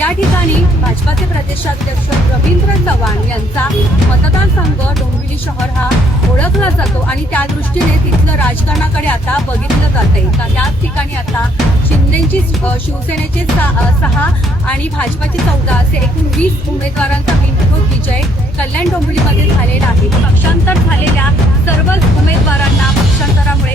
या ठिकाणी भाजपाचे प्रदेशाध्यक्ष रवींद्र चव्हाण यांचा मतदारसंघ डोंबिवली शहर हा ओळखला जातो आणि त्या दृष्टीने तिथलं राजकारणाकडे आता बघितलं जाते याच ठिकाणी आता शिंदेची शिवसेनेचे सहा आणि भाजपाचे चौदा असे एकूण वीस उमेदवारांचा बिनविरोध विजय कल्याण डोंबिवलीमध्ये झालेला आहे. पक्षांतर झालेल्या सर्वच उमेदवारांना पक्षांतरामुळे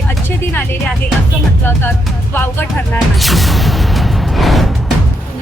अच्छे दिन आलेले आहे असं म्हटलं तर वावगं ठरणार नाही.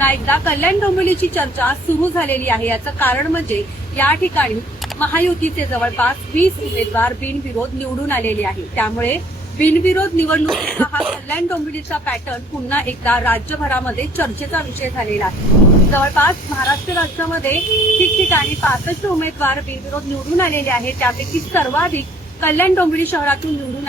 पुन्हा एकदा कल्याण डोंबिवलीची चर्चा सुरू झालेली आहे. याचं कारण म्हणजे या ठिकाणी महायुतीचे जवळपास वीस उमेदवार बिनविरोध निवडून आलेले आहे त्यामुळे बिनविरोध निवडणुकीचा हा कल्याण डोंबिवलीचा पॅटर्न पुन्हा एकदा राज्यभरामध्ये चर्चेचा विषय झालेला आहे. जवळपास महाराष्ट्र राज्यामध्ये ठिकठिकाणी पासष्ट उमेदवार बिनविरोध निवडून आलेले आहेत. त्यापैकी सर्वाधिक कल्याण डोंबिवली शहरातून निवडून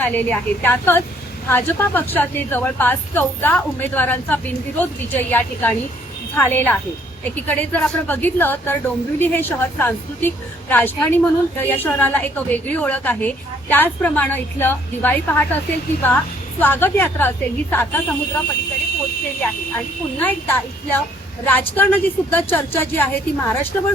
आलेले आहेत. त्यातच भाजपा पक्षाचे जवळपास चौदा उमेदवारांचा बिनविरोध विजय या ठिकाणी झालेला आहे. एकीकडे जर आपण बघितलं तर डोंबिवली हे शहर सांस्कृतिक राजधानी म्हणून या शहराला एक वेगळी ओळख आहे. त्याचप्रमाणे इथलं दिवाळी पहाट असेल किंवा स्वागत यात्रा असेल ही साता समुद्रा पलीकडे पोहोचलेली आहे. आणि पुन्हा एकदा इथल्या राजकारणाची सुद्धा चर्चा जी आहे ती महाराष्ट्रभर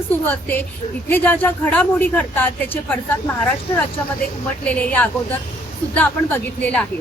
सुरू असते. इथे ज्या ज्या घडामोडी घडतात त्याचे पडसाद महाराष्ट्र राज्यामध्ये उमटलेले या अगोदर सुद्धा आपण बघितलेलं आहे.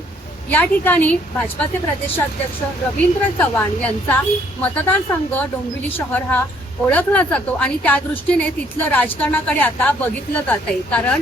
या ठिकाणी भाजपाचे प्रदेशाध्यक्ष रवींद्र चव्हाण यांचा मतदारसंघ डोंबिवली शहर हा ओळखला जातो आणि त्या दृष्टीने तिथलं राजकारणाकडे आता बघितलं जात आहे. कारण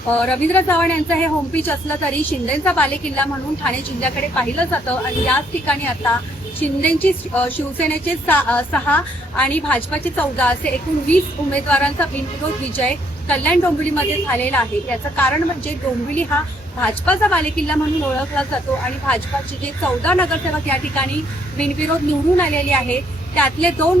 रवींद्र चव्हाण यांचं हे होमपीच असलं तरी शिंदेचा बालेकिल्ला म्हणून ठाणे जिल्ह्याकडे पाहिलं जातं आणि याच ठिकाणी आता शिंदेची शिवसेनेचे सहा आणि भाजपाचे चौदा असे एकूण वीस उमेदवारांचा बिनविरोध विजय कल्याण डोंबिवलीमध्ये झालेला आहे. याचं कारण म्हणजे डोंबिवली हा भाजपाचा बालेकिल्ला म्हणून ओळखला जातो आणि भाजपाचे जे चौदा नगरसेवक या ठिकाणी बिनविरोध निवडून आलेले आहे त्यातले दोन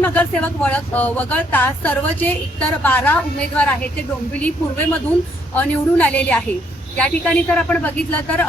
नगरसेवक वळख वगळता सर्व जे इतर बारा उमेदवार आहेत ते डोंबिवली पूर्वेमधून निवडून आलेले आहे. या ठिकाणी जर आपण बघितलं तर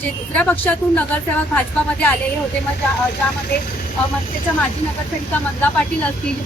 जे दुसऱ्या पक्षातून नगरसेवक भाजपामध्ये आलेले होते मग ज्या- ज्यामध्ये मनसेच्या माजी नगरसेविका मंदा पाटील असतील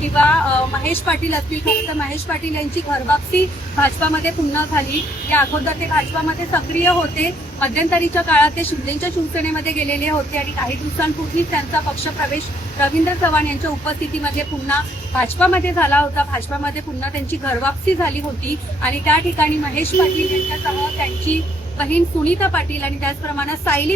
किंवा महेश पाटील असतील खरं तर महेश पाटील यांची घरवापसी भाजपामध्ये पुन्हा झाली. या अगोदर ते भाजपामध्ये सक्रिय होते. मध्यंतरीच्या काळात ते शिंदेच्या शिवसेनेमध्ये गेलेले होते आणि काही दिवसांपूर्वीच त्यांचा पक्षप्रवेश रवींद्र चव्हाण यांच्या उपस्थितीमध्ये पुन्हा भाजपामध्ये झाला होता. भाजपामध्ये पुन्हा त्यांची घरवापसी झाली होती आणि त्या ठिकाणी महेश पाटील यांच्यासह त्यांची बहीण सुनीता पाटील आणि त्याचप्रमाणे सायली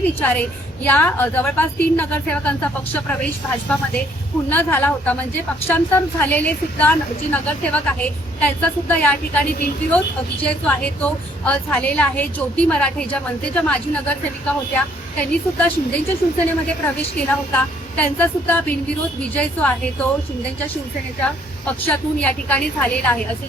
विचारे या जवळपास तीन नगरसेवकांचा पक्ष प्रवेश भाजपामध्ये पुन्हा झाला होता. म्हणजे पक्षांतर झालेले सुद्धा जे नगरसेवक आहे त्यांचा सुद्धा या ठिकाणी बिनविरोध विजय जो आहे तो झालेला आहे. ज्योती मराठे ज्या मनसेच्या माजी नगरसेविका होत्या त्यांनी सुद्धा शिंदेच्या शिवसेनेमध्ये प्रवेश केला होता. त्यांचा सुद्धा बिनविरोध विजय जो आहे तो शिंदेच्या शिवसेनेच्या पक्षातून या ठिकाणी झालेला आहे. असे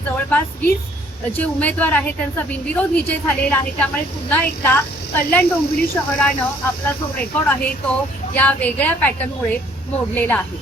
जवळपास वीस जे उमेदवार आहेत त्यांचा बिनविरोध विजय झालेला आहे. त्यामुळे पुन्हा एकदा कल्याण डोंबिवली शहरानं आपला जो रेकॉर्ड आहे तो या वेगळ्या पॅटर्नमुळे मोडलेला आहे.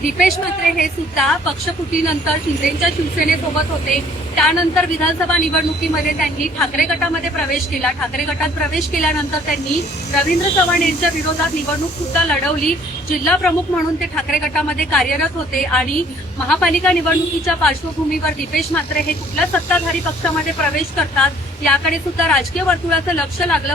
दीपेश म्हात्रे हे सुद्धा पक्षफुटीनंतर शिंदेच्या शिवसेनेसोबत होते. त्यानंतर विधानसभा निवडणुकीमध्ये त्यांनी ठाकरे गटामध्ये प्रवेश केला. ठाकरे गटात प्रवेश केल्यानंतर त्यांनी रवींद्र चव्हाण यांच्या विरोधात निवडणूक सुद्धा लढवली. जिल्हा प्रमुख म्हणून ते ठाकरे गटामध्ये कार्यरत होते आणि महापालिका निवडणुकीच्या पार्श्वभूमीवर दीपेश म्हात्रे हे कुठल्या सत्ताधारी पक्षामध्ये प्रवेश करतात याकडे सुद्धा राजकीय वर्तुळाचं लक्ष लागलं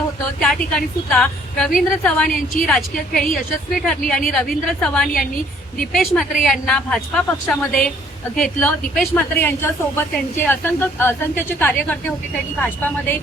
होतं. त्या ठिकाणी सुद्धा रवींद्र चव्हाण यांची राजकीय खेळी यशस्वी ठरली आणि रवींद्र चव्हाण यांनी दीपेश म्हात्रे यांना भाजपा पक्षामध्ये घेतलं. दीपेश म्हात्रे यांच्यासोबत त्यांचे असंख्य असंख्याचे कार्यकर्ते होते. त्यांनी भाजपामध्ये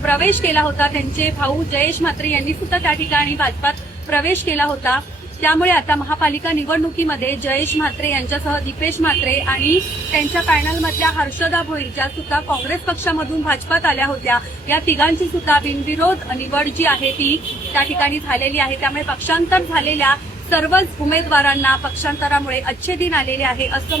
प्रवेश केला होता. त्यांचे भाऊ जयेश म्हात्रे यांनी सुद्धा त्या ठिकाणी भाजपात प्रवेश केला होता. त्यामुळे आता महापालिका निवडणुकीमध्ये जयेश म्हात्रे यांच्यासह दीपेश म्हात्रे आणि त्यांच्या पॅनलमधल्या हर्षदा भोईर ज्या सुद्धा काँग्रेस पक्षामधून भाजपात आल्या होत्या. या तिघांची सुद्धा बिनविरोध निवड जी आहे ती त्या ठिकाणी झालेली आहे. त्यामुळे पक्षांतर झालेल्या सर्वच उमेदवारांना पक्षांतरामुळे अच्छे दिन आलेले आहे असं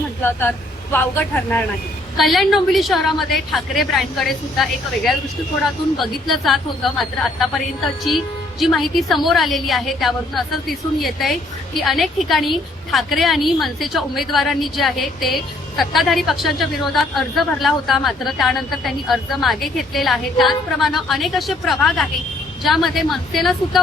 म्हटलं तर वावगं ठरणार नाही. कल्याण डोंबिवली शहरामध्ये ठाकरे ब्रँडकडे सुद्धा एक वेगळ्या दृष्टिकोनातून बघितलं जात होतं. मात्र आतापर्यंतची जी माहिती समोर आलेली आहे त्यावरून असंच दिसून येत आहे की अनेक ठिकाणी ठाकरे आणि मनसेच्या उमेदवारांनी जे आहे ते सत्ताधारी पक्षांच्या विरोधात अर्ज भरला होता. मात्र त्यानंतर त्यांनी अर्ज मागे घेतलेला आहे. त्याचप्रमाणे अनेक असे प्रभाग आहे ज्यामध्ये मनसेनं सुद्धा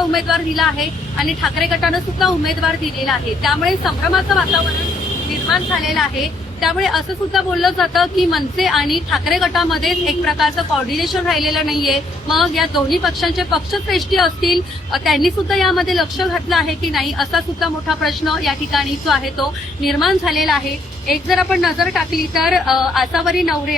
उमेदवार दिला आहे आणि ठाकरे गटानं सुद्धा उमेदवार दिलेला आहे. त्यामुळे संभ्रमाचं वातावरण निर्माण झालेलं आहे. त्यामुळे असं सुद्धा बोललं जातं की मनसे आणि ठाकरे गटामध्येच एक प्रकारचं कॉर्डिनेशन राहिलेलं नाहीये. मग या दोन्ही पक्षांचे पक्षश्रेष्ठी असतील त्यांनी सुद्धा यामध्ये लक्ष घातलं आहे की नाही असा सुद्धा मोठा प्रश्न या ठिकाणी जो आहे तो निर्माण झालेला आहे. एक जर आपण नजर टाकली तर आसावरी नवरे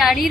आणि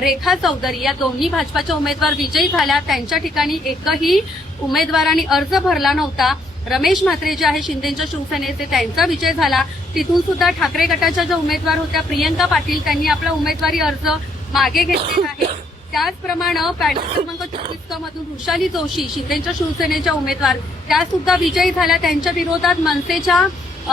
रेखा चौधरी या दोन्ही भाजपाच्या उमेदवार विजयी झाल्या. त्यांच्या ठिकाणी एकही उमेदवारांनी अर्ज भरला नव्हता. रमेश म्हात्रे जे आहे शिंदेच्या शिवसेनेचे त्यांचा विजय झाला. तिथून सुद्धा ठाकरे गटाच्या ज्या उमेदवार होत्या प्रियंका पाटील त्यांनी आपला उमेदवारी अर्ज मागे घेतलेला आहे. त्याचप्रमाणे पॅनल क्रमांक चोवीस मधून वृषाली जोशी शिंदेच्या शिवसेनेच्या उमेदवार त्या सुद्धा विजयी झाल्या. त्यांच्या विरोधात मनसेच्या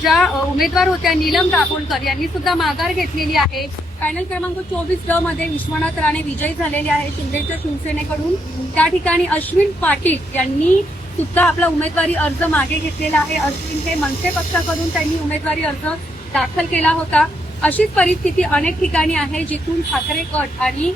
ज्या उमेदवार होत्या नीलम दाभोलकर यांनी सुद्धा माघार घेतलेली आहे. पॅनल क्रमांक चोवीस ड मध्ये विश्वनाथ राणे विजयी झालेले आहे शिंदेच्या शिवसेनेकडून. त्या ठिकाणी अश्विन पाटील यांनी सुद्धा आपला उमेदवारी अर्ज मागे घेतलेला आहे. अश्विन हे मनसे पक्षाकडून त्यांनी उमेदवारी अर्ज दाखल केला होता. अशीच परिस्थिती अनेक ठिकाणी आहे जिथून ठाकरे गट आणि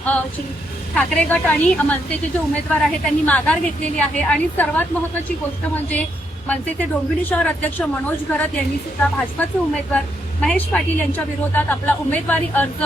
ठाकरे गट आणि मनसेचे जे उमेदवार आहेत त्यांनी माघार घेतलेली आहे. आणि सर्वात महत्वाची गोष्ट म्हणजे मनसेचे डोंबिवली शहर अध्यक्ष मनोज घरत यांनी सुद्धा भाजपाचे उमेदवार महेश पाटील यांच्या विरोधात आपला उमेदवारी अर्ज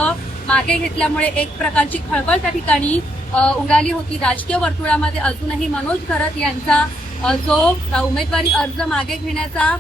मागे घेतल्यामुळे एक प्रकारची खळबळ त्या ठिकाणी उडाली होती. राजकीय वर्तुळामध्ये अजूनही मनोज घरत यांचा जो उमेदवारी अर्ज मागे घेण्याचा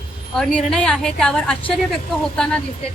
निर्णय आहे त्यावर आश्चर्य व्यक्त होताना दिसते.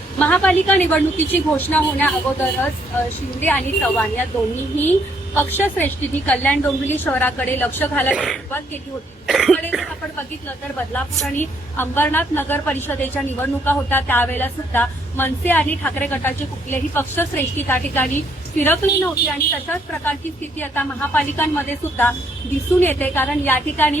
महापालिका निवडणुकीची घोषणा होण्या अगोदरच शिंदे आणि चव्हाण या दोन्हीही पक्षश्रेष्ठींनी कल्याण डोंबिवली शहराकडे लक्ष घालायला सुरुवात केली होती. जर आपण बघितलं तर बदलापूर आणि अंबरनाथ नगर परिषदेच्या निवडणुका होत्या. त्यावेळेला सुद्धा मनसे आणि ठाकरे गटाचे कुठलेही पक्षश्रेष्ठी त्या ठिकाणी फिरकली नव्हती आणि तशाच प्रकारची स्थिती आता महापालिकांमध्ये सुद्धा दिसून येते. कारण या ठिकाणी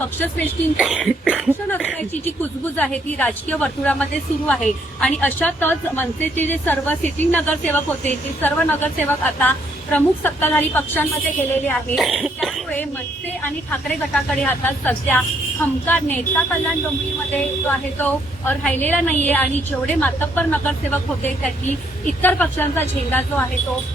पक्षश्रेष्ठींची शिक्षण असण्याची जी कुजबूज आहे ती राजकीय वर्तुळामध्ये सुरू आहे. आणि अशातच मनसेचे जे सर्व सिटिंग नगरसेवक होते ते सर्व नगरसेवक आता प्रमुख सत्ताधारी पक्षांमध्ये गेलेले आहेत. त्यामुळे मनसे आणि ठाकरे गटाकडे आता सध्या हमकार नेता कल्याण डोंबिवलीमध्ये जो आहे तो राहिलेला नाहीये. आणि जेवढे मातब्बर नगरसेवक होते त्यांनी इतर पक्षांचा झेंडा जो आहे तो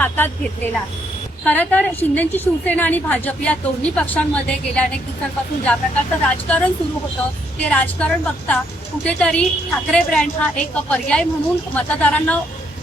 हातात घेतलेला. आहे खरं तर शिंदेची शिवसेना आणि भाजप या दोन्ही पक्षांमध्ये गेल्या अनेक दिवसांपासून ज्या प्रकारचं राजकारण सुरू होतं ते राजकारण बघता कुठेतरी ठाकरे ब्रँड हा एक पर्याय म्हणून मतदारांना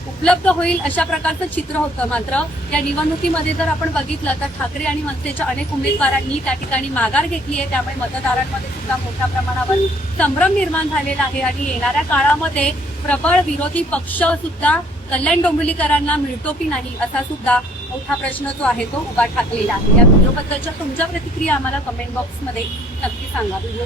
उपलब्ध होईल अशा प्रकारचं चित्र होतं मात्र या निवडणुकीमध्ये जर आपण बघितलं तर ठाकरे आणि मनसेच्या अनेक उमेदवारांनी त्या ठिकाणी माघार घेतली आहे. त्यामुळे मतदारांमध्ये सुद्धा मोठ्या प्रमाणावर संभ्रम निर्माण झालेला आहे आणि येणाऱ्या काळामध्ये प्रबळ विरोधी पक्ष सुद्धा कल्याण डोंबिवलीकरांना मिळतो की नाही असा सुद्धा मोठा प्रश्न जो आहे तो उभा ठाकलेला आहे. या व्हिडिओबद्दलच्या तुमच्या प्रतिक्रिया आम्हाला कमेंट बॉक्समध्ये नक्की सांगा. व्हिडिओ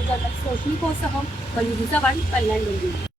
जर्नलिस्ट रोशनी कोसह बलुजी चव्हाण कल्याण डोंबिवली.